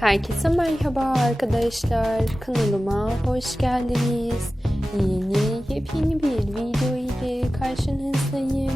Herkese merhaba arkadaşlar. Kanalıma hoş geldiniz. Yeni yepyeni bir video ile karşınızdayım.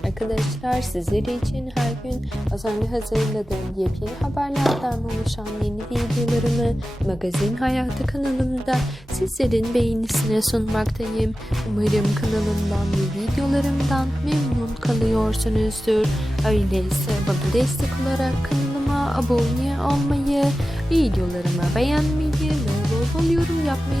Arkadaşlar sizler için her gün özenle hazırladığım yepyeni haberlerden oluşan yeni videolarımı Magazin Hayatı kanalımda sizlerin beğenisine sunmaktayım. Umarım kanalımdan ve videolarımdan memnun kalıyorsunuzdur. Öyleyse bana destek olarak kanalıma abone olmayı, videolarımı beğenmeyi ve bol yorum yapmayı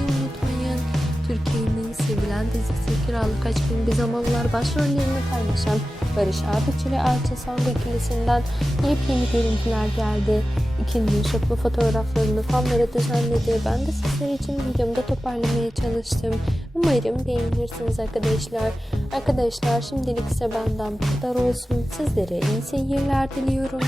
unutmayın. Türkiye'nin sevilen dizisi Krallık Aşkın bir zamanlar başrollerini paylaşan Barış Arduç ile Alça Sango ikilisinden yepyeni görüntüler geldi. İkinin şoklu fotoğraflarını fanlara düzenledi. Ben de sizler için videomda toparlamaya çalıştım. Umarım beğenirsiniz arkadaşlar. Arkadaşlar şimdilik ise benden bu kadar olsun. Sizlere iyi seyirler diliyorum.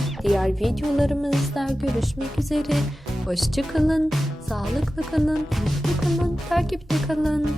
Diğer videolarımızda görüşmek üzere. Hoşçakalın, sağlıklı kalın, mutlu kalın, takipte kalın.